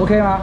OK 吗？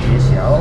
揭晓。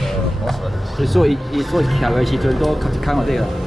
呃，磨损。所以说伊伊所徛的时阵都看到这个。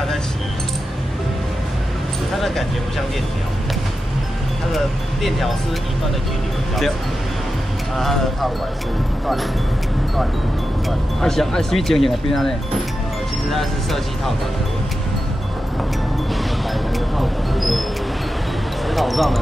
没有，因为我刚才在骑，它的感觉不像链条，它的链条是一段的距离会比较长，啊，它的套管是断断断。按什按什么情形会变安尼？呃，其实它是设计套管的。问题。买的套管是石头。状的，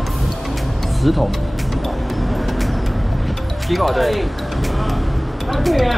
石头。几个对？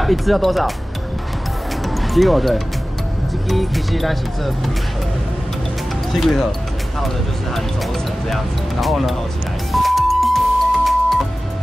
一只要多少？几个对？这个其实它是这规盒，七规盒。套的就是含轴承这样子，然后呢？套起来。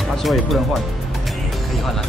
他说也不能换。可以换了。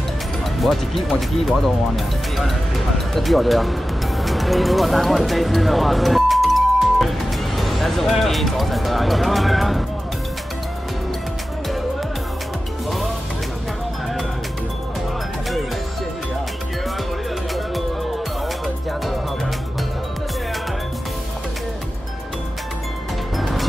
我一支，我一支我都换呢。可以换了，可以换了。这支我对啊？所以如果单换这一支的话是，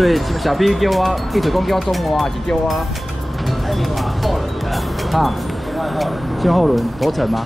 所以小 B 叫我，一直讲叫我中华，还是叫我？后轮的。哈？先后轮头层吗？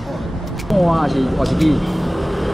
中华还是我是 B？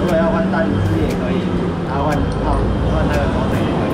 如果要换单支也可以，然后换套换那个轴承也可以。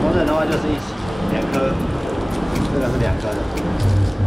轴承的话就是一起两颗，这个是两颗的。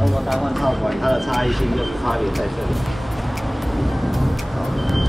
如果单换套管，它的差异性就是差别在这里。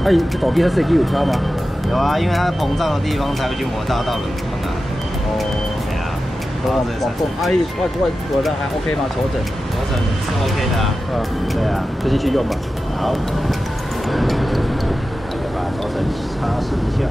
哎，这倒闭它设计有差吗？有啊，因为它膨胀的地方才会去磨到到轮框啊。哦。阿姨，我我我的还 OK 吗？头枕，头枕是 OK 的啊。嗯，对啊，就进去用吧。好。把头枕擦拭一下。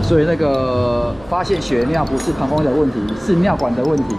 所以那个发现血尿不是膀胱的问题，是尿管的问题。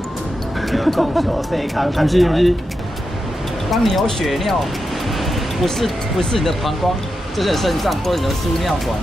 有供球塞康。不是不是。当你有血尿，不是不是你的膀胱。就是肾脏或者你的输尿管？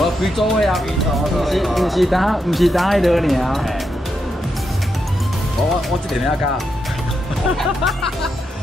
我非洲的啊，不是不是打不是单爱的尔。我我我这边要加。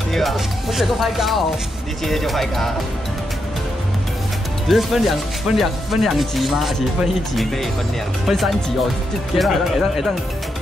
对啊，我这都拍加哦。你今天就拍加。只是分两分两分两集吗？还是分一集？可以分两。分三集哦，就给他给他给他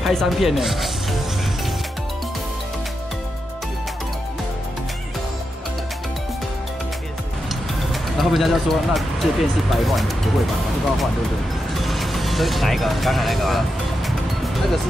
拍三片呢。然后人家就说，那这边是白换，不会吧？这都要换，对不对？这哪一个？刚才那个吗？那个是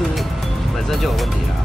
本身就有问题啦。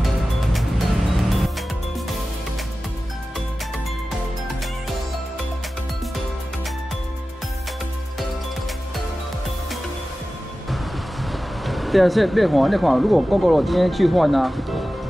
对啊，所以变换那款，如果哥哥我今天去换呢，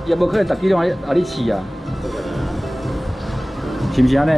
也不可以打几种啊你起啊？是不是啊？呢？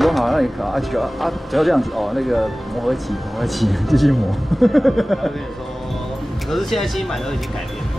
你用好，那也可啊，只要啊，只要这样子哦，那个磨合期，磨合期继续磨。我跟你说，可是现在新版都已经改变了，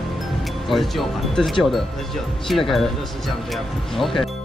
这是旧版，这是旧的，这是旧的，新的改的就是像这样。OK。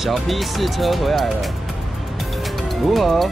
小 P 试车回来了，如何？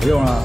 不用了，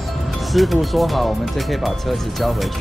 师傅说好，我们就可以把车子交回去。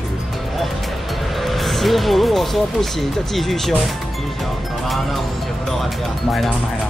师傅如果说不行，就继续修。继续修，好啦，那我们全部都换掉。买啦买啦，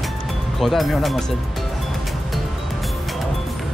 口袋没有那么深。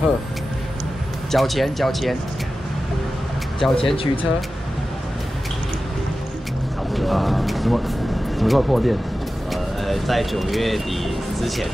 呵，缴钱缴钱，缴钱取车。差不多啊？什么？什么时候破店？呃，在九月底之前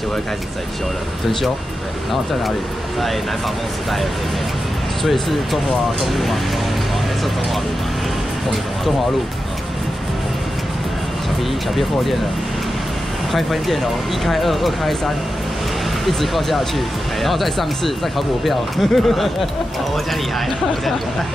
就会开始整修了。整修？对。然后在哪里？在南法梦时代的对面。所以是中华东路吗？哦，还是中华路吗？中华路。小 B 小 B 破店了，开分店哦，一开二，二开三，一直靠下去，然后再上市，再考股票。哦，我家厉害，我家厉害。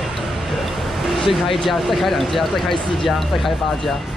先开一家，再开两家，再开四家，再开八家，两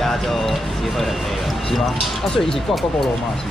家就机会很累了，是吗？啊，所以一起挂挂挂楼嘛，是。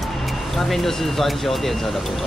那边就是专修电车的部分。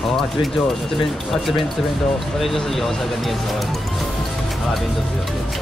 哦，这边就这边，他这边这边都，这边就是油车跟电车的部分，他那边就只有电车。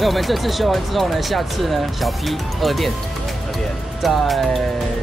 那我们这次修完之后呢，下次呢，小 P 二店，二店。在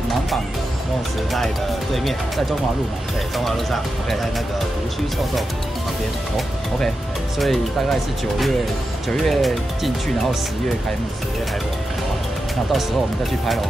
南港梦时代的对面，在中华路嘛，对，中华路上，OK，在那个湖区臭豆旁边，哦，OK，所以大概是九月九月进去，然后十月开幕，十月开播，好，那到时候我们再去拍喽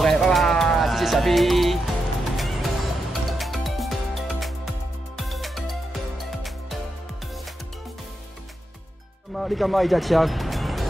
，OK，拜拜，谢谢小。妈，你干嘛一架车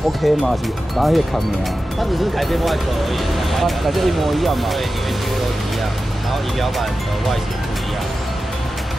？OK 嘛是，哪一个卡名啊？它只是改变外壳而已，它改变一模一样嘛？对，里面几乎都一样，然后仪表板的外形不一样。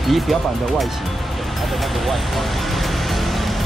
仪表板的外形，它的那个外框，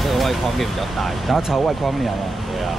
这个外框变比较大一点。然后朝外框了啊？对啊，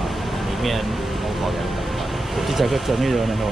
里面空调两等款。这整个整理了然后，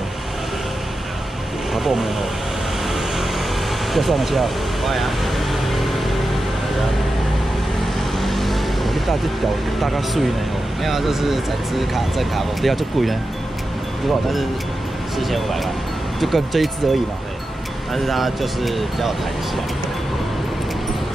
好不然后，这算了下。快啊！我去大这条大概水呢吼。没有，这是整只卡正卡风。对啊，这贵呢，多少？它是四千五百万，就跟这一只而已嘛。对，但是它就是比较有弹性。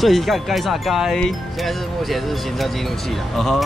所以该该啥该？现在是目前是行车记录器的，嗯哼，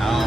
然后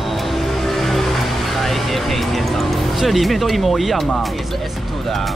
带一些配件上去。所以里面都一模一样嘛。也是 S2 的啊。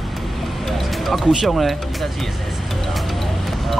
对啊。啊，酷炫呢？离合器也是 S2 的啊。呃，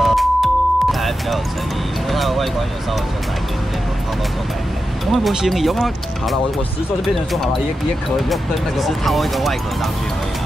还比较有诚意，因为它的外观有稍微修改一点点，泡泡做改变。我们不行，以后好了，我我实说就变成说好了，也也可以，要跟那个是套一个外壳上去而已啦。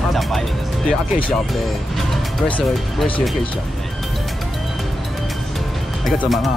他讲白一点就是。对啊，更小呗，racer racer 更小。那个怎么啊？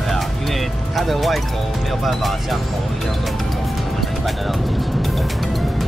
对啊，因为它的外壳没有办法像猴一样这种我们一般的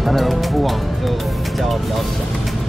那它的布网就比较比较小，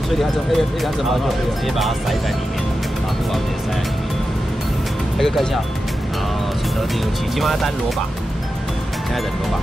所以你看怎么，哎哎，你看怎么就直接把它塞在里面，把布网直接塞在里面。那个盖下。然后行车记录器，起码单螺把，现在等螺把，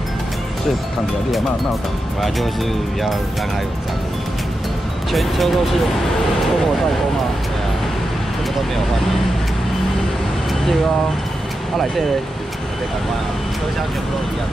所以扛起来厉害，慢慢扛。本来就是要让它有张力。全车都是中国代工啊。对啊，这个都没有换。这个啊，它来这嘞。没改换啊，车厢全部都一样。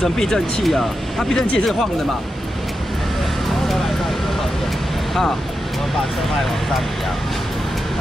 整避震器啊，它避震器也是晃的嘛。车牌盖住啊。我们把车牌往上移啊。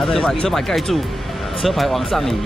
车牌车牌盖住。车牌往上移，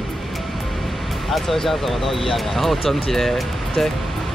它车厢什么都一样啊。然后整洁，对，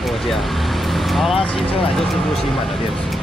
货架。好啦，新车来就是部新买的电池。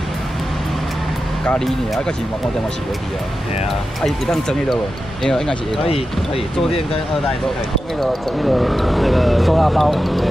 咖喱呢？啊，个是我我电话是可以啊。系啊。啊，一旦整理了无？应该应该是可以可以。坐垫跟二代都可以。那个整理的那个收纳包。对。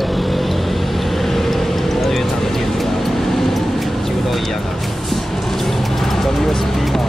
这是原厂的电池啊，几乎都一样啊。装 USB 嘛。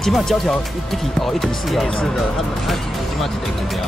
金茂胶条一一体哦，一体式啊，是的，他们他金茂几台空调，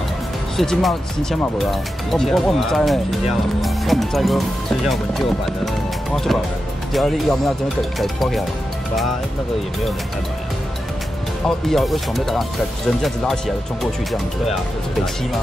所以金茂新签嘛无啊，我我我唔知呢，新签嘛，我唔知个，就像我们旧版的那种，旧版的，对啊，你要不要真的给给拖起来？把那个也没有人在买啊。哦，以后为什么要把它人这样子拉起来冲过去这样子？对啊，是北西吗？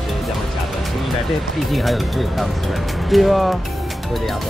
就是这样夹断，因为这毕竟还有最当时的。对啊，会压断。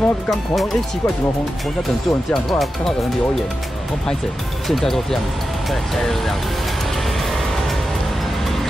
我刚看到，哎，奇怪，怎么红红家等做成这样？后来看到有人留言。我拍整，现在都这样子。对，现在就是这样子。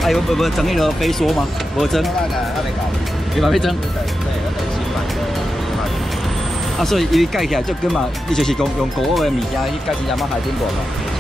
哎，不不，整一个飞梭吗？我整。那个还没搞。你嘛没整？对。啊，所以伊盖起来就跟嘛，你就是讲用古的物件去盖起亚马哈顶部嘛。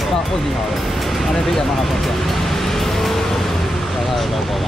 那问题好了，那你比亚马哈方向。看它的 logo 吧。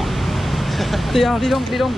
对啊，你拢你拢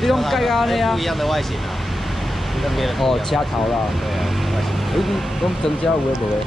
你拢盖啊那啊。不一样的外形啊。哦，车头啦。对啊，外形。有啲讲增加有诶无诶？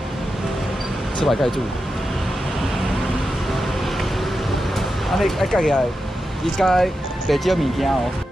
车牌盖住，啊你爱盖起来，伊盖白少物件哦。